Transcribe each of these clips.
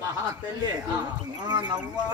మహా తల్లి ఆ. ఆ, నవ్వా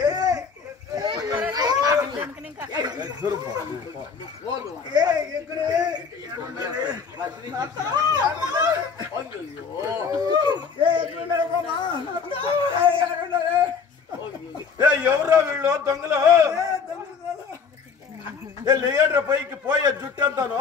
ఏ పోదు. ఏ ఎక్కడే బద్రి. అయ్యయ్యో. ఏ ఎక్కడున్నావు బామ్మ? ఏ, ఎక్కడున్నావే? అయ్యయ్యో. ఏ ఎవరో వీళ్ళు దొంగలు ఏ, దొంగలు కాదు. ఏ లేయడ్ర పైకి పోయే జుట్టు అంతాను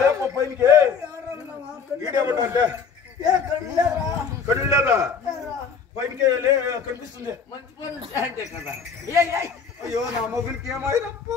లేపు లే కనిపిస్తుంది. మంచి పనులు చేయండి కదా. ఏయ్, ఏయ్. అయ్యో నా మొగుడికి ఏమైనప్ప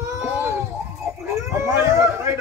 అమ్మాయి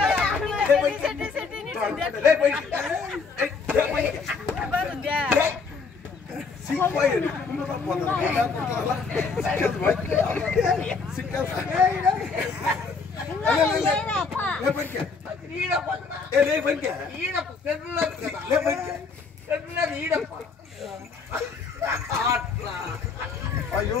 అయ్యో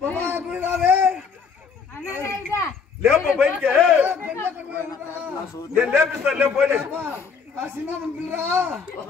బాబా ఎప్పుడు రావే లేపు బయటికి నేను లేపిస్తాను పిల్లరా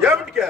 ఏమిటికి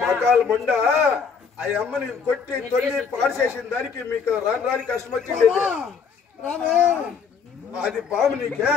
మొక్కలు మొండ ఆ అమ్మని కొట్టి తొల్లి పాడు చేసిన దానికి మీకు రాని రాని కష్టం వచ్చింది అది బాము నీకే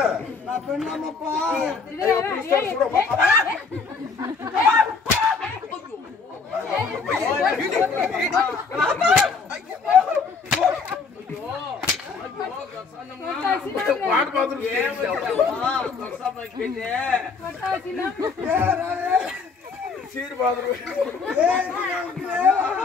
చూడమ్మా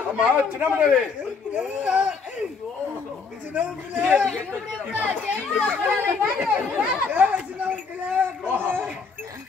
அம்மா சின்ன பண்ணவே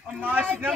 அம்மா சின்ன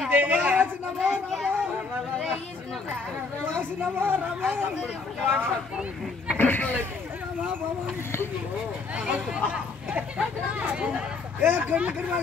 ஏ கண்ணு கண்ணு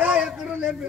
ஏ கண்ணு லேப்பு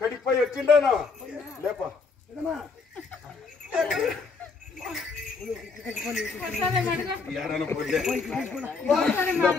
కడిపోయి వచ్చిండాను? లేప.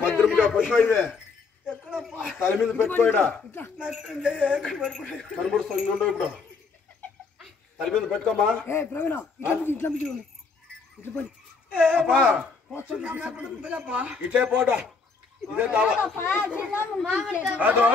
భద్రంగా ఎక్కడప్పా తల మీద ఎక్కడ పడుకుంటే కనబడుతుంది ఉండవు ఇప్పుడు తల మీద పెట్టుకోమా ఇట్లా పోటా. ఇదే కావా. అదో.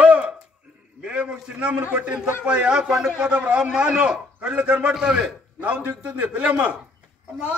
మేము చిన్నమ్మని కొట్టిన తప్పయ్యా పండుగ పోదాం రామ్మాను కళ్ళు కనబడతావి. నాకు దిగుతుంది. పిల్లమ్మ. అమ్మా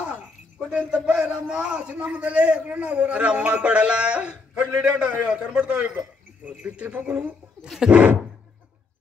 కొట్టేంత తప్పాయి రమ్మా చిన్నమ్మ తల్లి ఎక్కడున్నావు? అరే అమ్మ కొడలా. కళ్ళు ఇడే ఉంటావు కనబడతావు ఇప్పుడు పితృపకులు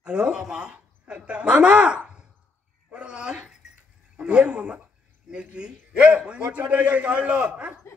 హలో? మామా? కొడలా. ఏం మామ? నీకు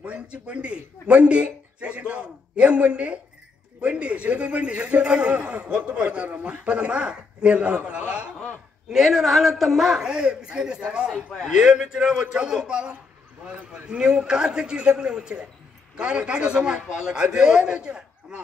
మంచి బండి. బండి. ఏం బండి? బండి పదమ్మా. నేను రాను. నేను రానత్తమ్మా ఏయ్, బిస్కెట్ ఇస్తావా? ఏమి ఇచ్చినా వచ్చాము పాలా. నువ్వు కార్ తెచ్చేటప్పుడు నేను వచ్చేదా. సుమా అదే. అమ్మా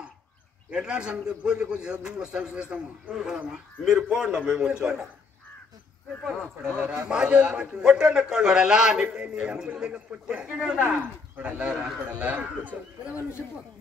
ఎట్లా పూజలు కొంచెం చేస్తాము. మీరు పోండి మేము వచ్చాము. కొట్టండి కళ్ళు. కొడలా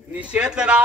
నీ చేతులు నా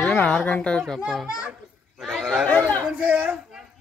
ఏం ఆరు గంట తప్ప?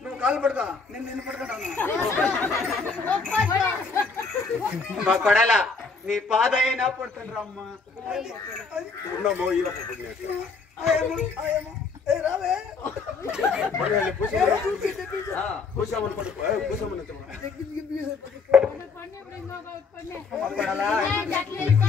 నువ్వు కాలు మా కొడల నీ పాద అయినా పడతాను రమ్మా ఉండమో ఈడ కూర్చోమని చెప్పు.